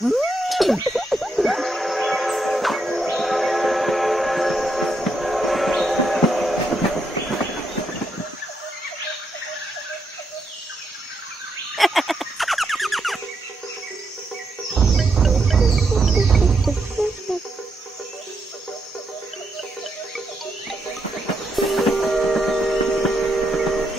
Mm.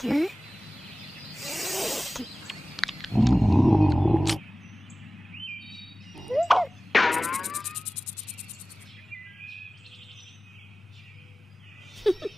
Mm-hmm.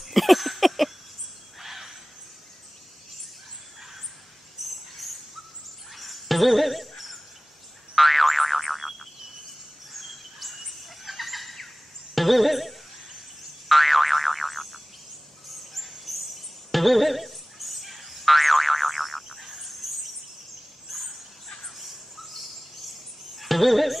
Mm-hmm.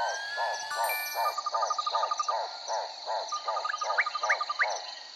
Thank you.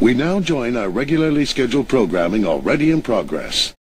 We now join our regularly scheduled programming already in progress.